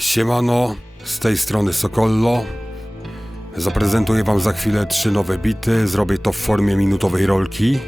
Siemano, z tej strony Sokollo. Zaprezentuję wam za chwilę trzy nowe bity. Zrobię to w formie minutowej rolki.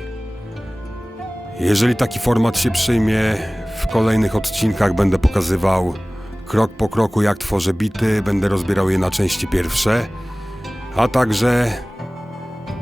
Jeżeli taki format się przyjmie, w kolejnych odcinkach będę pokazywał krok po kroku jak tworzę bity, będę rozbierał je na części pierwsze, a także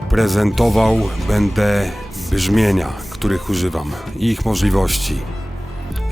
prezentował będę brzmienia, których używam i ich możliwości.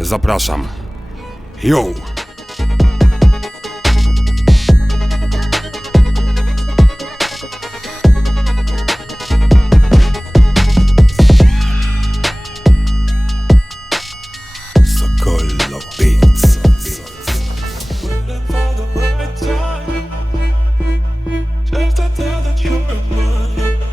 Zapraszam. Yo!